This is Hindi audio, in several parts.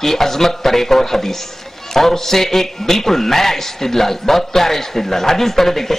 की अजमत पर एक और हदीस और उससे एक बिल्कुल नया इस्तिदलाल बहुत प्यारा इस्तिदलाल हदीस पहले देखे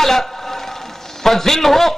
काला फजिन हो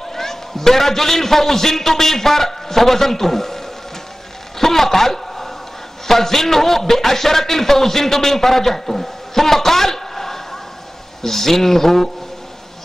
बेरजुलिन फजिन तु भी फर फवजन तु सुम काल फजिन हो बेअशरतिन फजिन तु भी फरजह तु सुम काल जिन हो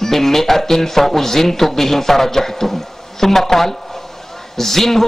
बिमेअतिन फजिन तु भी फरजह तु सुम काल जिन हो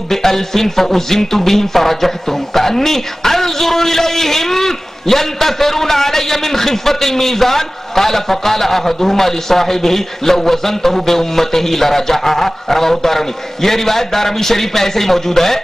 तु भी फरजह तु कन्नी अंजुर मीजान। काला फकाल साहिब ही लजन तहु बे उम्मत ही दारमी। ये रिवायत दारमी शरीफ में ऐसे ही मौजूद है।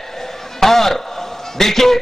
और देखिए,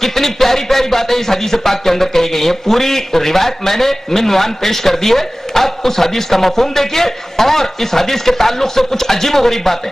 कितनी प्यारी प्यारी बातें इस हदीस पाक के अंदर कही गई है। पूरी रिवायत मैंने मिनवान पेश कर दी है। अब उस हदीस का मफहम देखिए, और इस हदीस के ताल्लुक से कुछ अजीब गरीब बातें।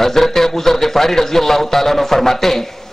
हज़रत अबू जर गफारी रज़ी अल्लाह तला फरमाते हैं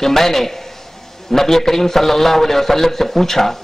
कि मैंने नबी करीम सल्लल्लाहु अलैहि वसल्लम से पूछा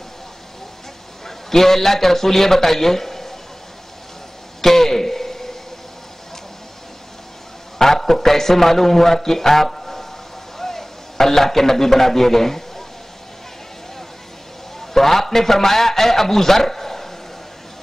कि अल्लाह के रसूल ये बताइए कि आपको कैसे मालूम हुआ कि आप अल्लाह के नबी बना दिए गए हैं? तो आपने फरमाया, ए अबू जर,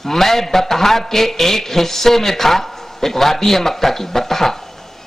मैं बतहा के एक हिस्से में था, एक वादी है मक्का की, बतहा,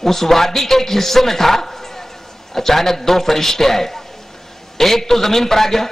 उस वादी के एक हिस्से में था अचानक दो फरिश्ते आए। एक तो ज़मीन पर आ गया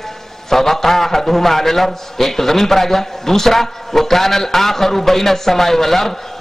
एक तो ज़मीन पर आ गया। दूसरा वो कानल आखरु बैन समाय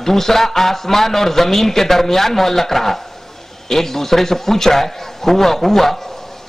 दूसरा, आसमान और ज़मीन के दरमियान मोहल्लक रहा। एक दूसरे से पूछ रहा है, हुआ हुआ,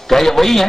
क्या ये वही है?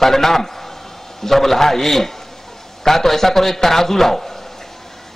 कल नाम जो बोला हाँ ये है। कहा तो ऐसा करो, एक तराजू लाओ।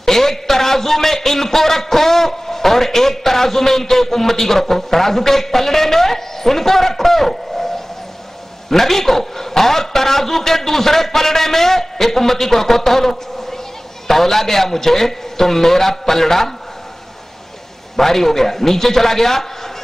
एक तराजू में इनको रखो और एक तराजू में इनके एक उम्मती को रखो। तराजू के एक पलड़े में इनको रखो, नबी को। और तराजू के दूसरे पलड़े में एक उम्मती को रखो, तोलो। तौला गया मुझे तो मेरा पलड़ा। भारी हो गया, नीचे चला गया।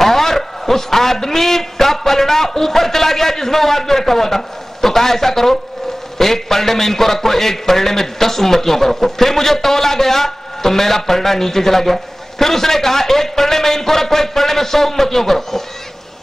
और उस आदमी का पलड़ा ऊपर चला गया जिसमें वो आदमी रखा हुआ था। तो कहा, ऐसा करो, एक पलड़े में इनको रखो, एक पलड़े में दस उम्मतियों को रखो। फिर मुझे तोला गया तो मेरा पलड़ा नीचे चला गया। फिर उसने कहा, एक पढ़ने में इनको रखो, एक पढ़ने में सौ उम्मतियों को रखो।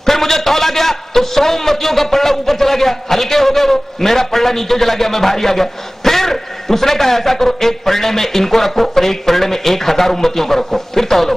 फिर मुझे तौला गया तो सौ उम्मतियों का पल्ला ऊपर चला गया। हल्के हो गए वो, मेरा पल्ला नीचे चला गया, मैं भारी आ गया। फिर उसने कहा, ऐसा करो, एक पल्ले में इनको रखो और एक पल्ले में एक हज़ार उम्मतियों को रखो। फिर तौलो।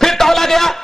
फिर तौला गया,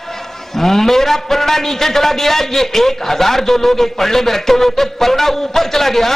मेरा पलड़ा नीचे चला गया, ये एक हज़ार जो लोग एक पल्ले में रखे हुए थे पलड़ा ऊपर चला गया।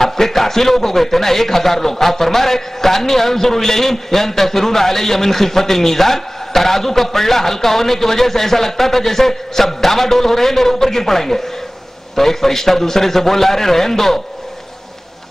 अब के काफ़ी लोग हो गए थे ना, एक हज़ार लोग। आप फरमा रहे कानी अंसुर मीजान। तराजू का पल्ला हल्का होने की वजह से ऐसा लगता था जैसे सब डामाडोल हो रहे हैं, मेरे ऊपर गिर पड़ेंगे। तो एक फरिश्ता दूसरे से बोल रहा रहन दो।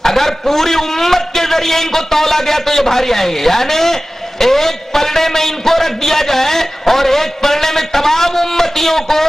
अगर पूरी उम्मत के ज़रिए इनको तोला गया तो ये भारी आएँगे। यानी एक पलड़े में इनको रख दिया जाए और एक पलड़े में तमाम उम्मतियों को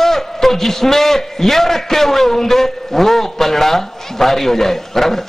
तो जिसमें ये रखे हुए होंगे, वो पलड़ा भारी हो जाएगा बराबर?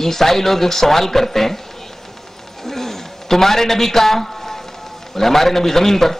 ईसाई लोग एक सवाल करते हैं। तुम्हारे नबी कहा बोले, हमारे नबी ज़मीन पर।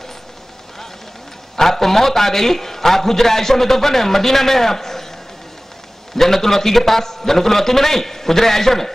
आपको मौत आ गई, आप हुजर आयशा में दफन है, मदीना में है आप। जन्नतुल वकी के पास, जन्नतुल वकी में नहीं हुजर आयशा में।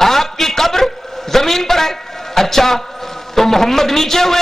आपकी कब्र ज़मीन पर है। अच्छा तो मोहम्मद नीचे हुए।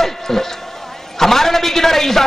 हमारे नबी किधर है ईसा?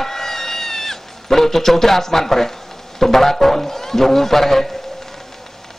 बोले तो चौथे आसमान पर है। तो बड़ा कौन जो ऊपर है?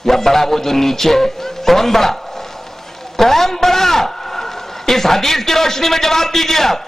या बड़ा वो जो नीचे है? कौन बड़ा? कौन बड़ा? इस हदीस की रोशनी में जवाब दीजिए आप।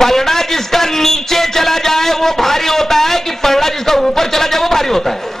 पलड़ा जिसका नीचे चला जाए, वो भारी होता है कि पलड़ा जिसका ऊपर चला जाए, वो भारी होता है?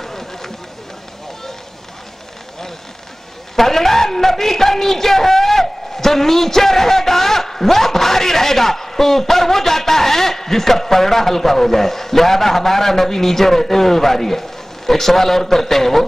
पलड़ा नबी का नीचे है, जो नीचे रहेगा, वो भारी रहेगा। ऊपर वो जाता है जिसका पलड़ा हल्का हो जाए। लिहाजा हमारा नबी नीचे रहते हुए भारी है। एक सवाल और करते हैं वो,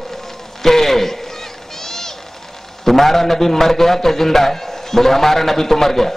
कि तुम्हारा नबी मर गया क्या ज़िंदा है? बोले, हमारा नबी तो मर गया।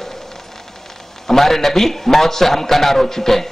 हमारे नबी मौत से हम कनार हो चुके हैं।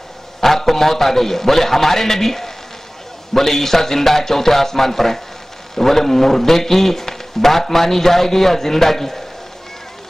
आपको मौत आ गई है। बोले, हमारे नबी? बोले, ईसा ज़िंदा है, चौथे आसमान पर है। तो बोले, मुर्दे की बात मानी जाएगी या ज़िंदा की?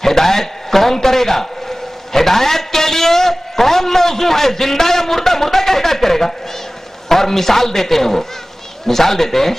हिदायत कौन करेगा? हिदायत के लिए कौन मौजू है, ज़िंदा या मुर्दा? मुर्दा क्या हिदायत करेगा? और मिसाल देते हैं वो। मिसाल देते हैं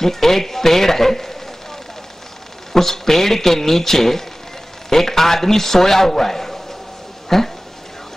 कि एक पेड़ है, उस पेड़ के नीचे एक आदमी सोया हुआ है, है?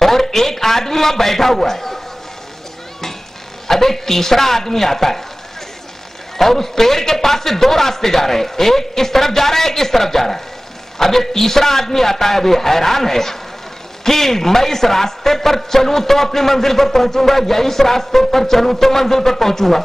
और एक आदमी वहाँ बैठा हुआ है। अब एक तीसरा आदमी आता है और उस पेड़ के पास से दो रास्ते जा रहे हैं। एक इस तरफ़ जा रहा है एक इस तरफ़ जा रहा है। अब ये तीसरा आदमी आता है अभी हैरान है कि मैं इस रास्ते पर चलूँ तो अपनी मंजिल पर पहुंचूँगा या इस रास्ते पर चलूँ तो मंजिल पर पहुंचूँगा।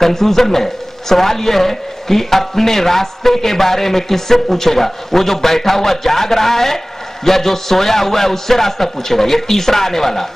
कंफ्यूजन में है। सवाल यह है कि अपने रास्ते के बारे में किससे पूछेगा? वो जो बैठा हुआ जाग रहा है या जो सोया हुआ है, उससे रास्ता पूछेगा? ये तीसरा आने वाला।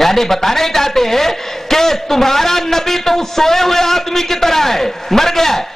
यानी बताना ही चाहते हैं कि तुम्हारा नबी तो उस सोए हुए आदमी की तरह है, मर गया है।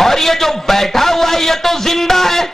और ये जो बैठा हुआ है, ये तो ज़िंदा है।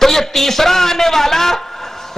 तो ये तीसरा आने वाला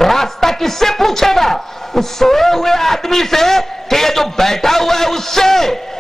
रास्ता किससे पूछेगा? उस सोए हुए आदमी से कि ये जो बैठा हुआ है, उससे।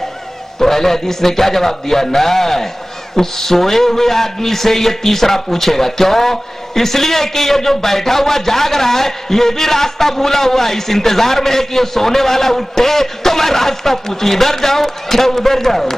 तो अहले हदीस ने क्या जवाब दिया? नहीं। उस सोए हुए आदमी से ये तीसरा पूछेगा, क्यों? इसलिए कि ये जो बैठा हुआ जाग रहा है, ये भी रास्ता भूला हुआ है। इस इंतज़ार में है कि ये सोने वाला उठे तो मैं रास्ता पूछू, इधर जाऊँ क्या उधर जाऊँ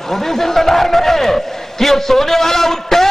वो भी इस इंतज़ार में है कि ये सोने वाला उठे,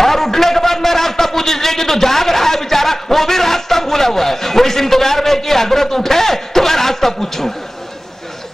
और उठने के बाद मैं रास्ता पूछ, इसलिए कि तो जाग रहा है बेचारा वो भी रास्ता भूला हुआ है वो इस इंतज़ार में कि हज़रत उठे तो मैं रास्ता पूछूँ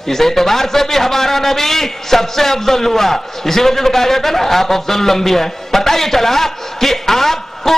इस एतबार से भी हमारा नबी सबसे अफजल हुआ। इसी वजह से कहा जाता ना, आप अफजल लंबी है। पता ये चला कि आपको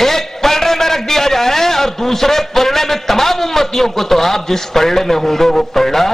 एक पलड़े में रख दिया जाए और दूसरे पलड़े में तमाम उम्मतियों को तो आप जिस पलड़े में होंगे वो पलड़ा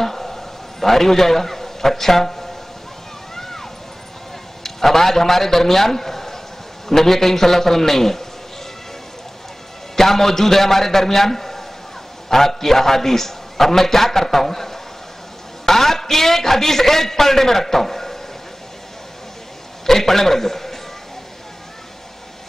भारी हो जाएगा। अच्छा। अब आज हमारे दरमियान नबी करीम सल्लल्लाहु अलैहि वसल्लम नहीं है। क्या मौजूद है हमारे दरमियान? आपकी अहादीस। अब मैं क्या करता हूँ? आपकी एक हदीस एक पलड़े में रखता हूँ। एक पलड़े में रख देता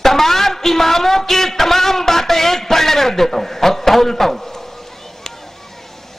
तमाम इमामों की तमाम बातें एक पलड़े में रख देता हूँ और तोलता हूँ।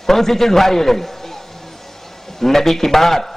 कौन सी चीज़ भारी हो जाएगी? नबी की बात।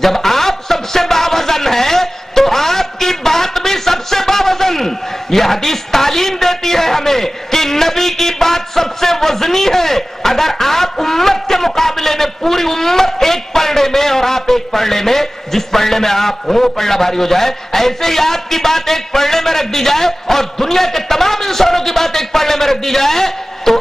जब आप सबसे बावजन है तो आपकी बात सबसे बावजन यह हदीस तालीम देती है हमें कि नबी की बात सबसे वजनी है। अगर आप उम्मत के मुकाबले में पूरी उम्मत एक पलड़े में और आप एक पलड़े में, जिस पलड़े में आप हो पलड़ा भारी हो जाए, ऐसे ही आपकी बात एक पलड़े में रख दी जाए और दुनिया के तमाम इंसानों की बात एक पलड़े में रख दी जाए तो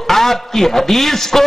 आपकी हदीस को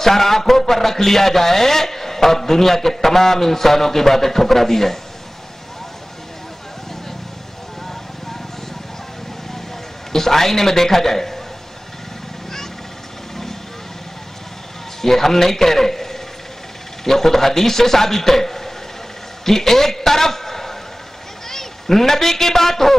सराखों पर रख लिया जाए और दुनिया के तमाम इंसानों की बातें ठुकरा दी जाए। इस आईने में देखा जाए। ये हम नहीं कह रहे। ये खुद हदीस से साबित है कि एक तरफ़ नबी की बात हो,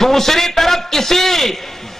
दूसरी तरफ़ किसी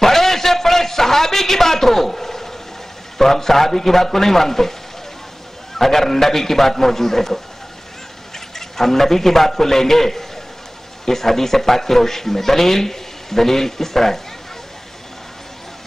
बड़े से बड़े सहाबी की बात हो तो हम सहाबी की बात को नहीं मानते। अगर नबी की बात मौजूद है तो। हम नबी की बात को लेंगे इस हदीस पाक की रोशनी में। दलील दलील इस तरह है।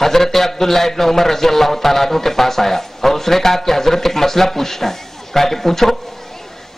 हज़रत अब्दुल्ला इब्न उमर रज़ी अल्लाह तु के पास आया और उसने कहा कि हज़रत, एक मसला पूछना है। कहा कि पूछो।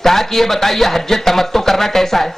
कहा कि ये बताइए, हज तमत्तो करना कैसा है?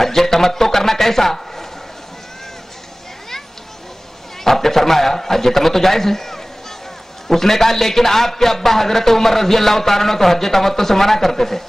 हज तमत्तो करना कैसा? आपने फरमाया, हज तमत्तो जायज़ है। उसने कहा, लेकिन आपके अब्बा हज़रत उमर रज़ी अल्लाह तो हज तमत्तो से मना करते थे।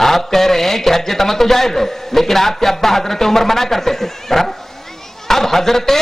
आप कह रहे हैं कि हज तमत्तो जायज़ है, लेकिन आपके अब्बा हज़रत उमर मना करते थे, बराबर? अब हजरते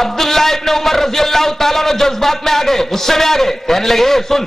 अब्दुल्ला इब्न उमर रज़ी अल्लाह तआला जज्बात में आ गए, गुस्से में आ गए, कहने लगे सुन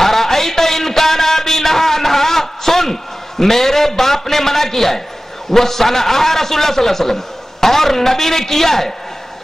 अरा इनका नहा नहा, सुन, मेरे बाप ने मना किया है, वह सना रसुल्ला वसल्लम, और नबी ने किया है,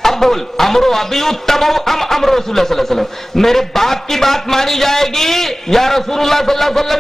अब बोल, अमरो अभी उत्तम अम अमरो रसुल्ला मेरे बाप की बात मानी जाएगी, या रसूलुल्लाह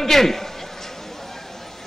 की?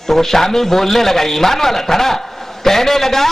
तो वो शामी बोलने लगा, ईमान वाला था ना, कहने लगा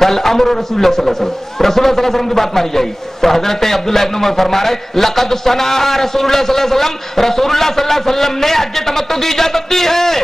बल अमर रसूल रसूल की बात मानी जाएगी। तो हज़रत अब्दुल्ला फरमा रहे लकद सना रसूल रसूल ने हज तमत्तो की इजाज़त दी है।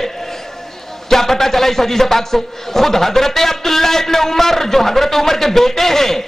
क्या पता चला इस हदीस पाक से? खुद हज़रत अब्दुल्ला इब्न उमर, जो हज़रत उमर के बेटे हैं,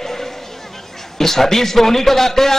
इस हदीस में उन्हीं का वाकया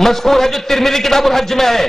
मजकूर है जो तिरमिरी किताबुल हज में है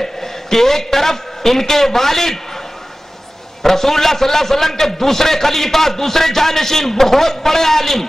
कि एक तरफ़ इनके वालिद रसूलुल्लाह सल्लल्लाहु अलैहि वसल्लम के दूसरे खलीफा, दूसरे जानशीन, बहुत बड़े आलिम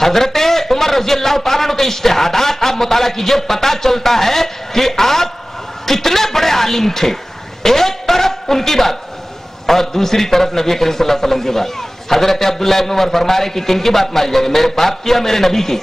हज़रत उमर रज़ी अल्लाह तु के इश्तेहादात आप मुताला कीजिए, पता चलता है कि आप कितने बड़े आलिम थे। एक तरफ़ उनकी बात और दूसरी तरफ़ नबी करीम सल्लल्लाहु अलैहि वसल्लम की बात। हज़रत अब्दुल्ला उमर फरमा रहे कि किन की बात मानी जाएगी? मेरे बाप की या मेरे नबी की?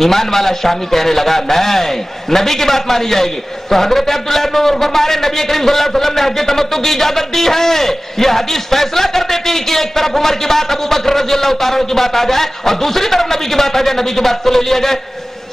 ईमान वाला शामी कहने लगा, नहीं, नबी की बात मानी जाएगी। तो हज़रत अब्दुल्ला नबी करीम वसल्लम ने हज तमत्तु की इजाज़त दी है। यह हदीस फैसला कर देती है कि एक तरफ़ उमर की बात, अबू बकर रज़ी अल्लाह की बात आ जाए और दूसरी तरफ़ नबी की बात आ जाए, नबी की बात को ले लिया जाए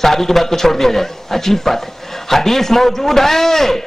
शादी की बात को छोड़ दिया जाए। अजीब बात है। हदीस मौजूद है,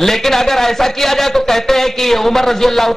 लेकिन अगर ऐसा किया जाए तो कहते हैं कि उमर रज़ी अल्लाह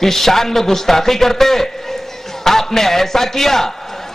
की शान में गुस्ताखी करते, आपने ऐसा किया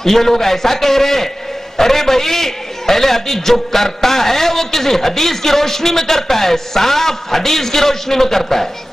ये लोग ऐसा कह रहे हैं, अरे भाई, पहले हदीस जो करता है, वो किसी हदीस की रोशनी में करता है, साफ़ हदीस की रोशनी में करता है।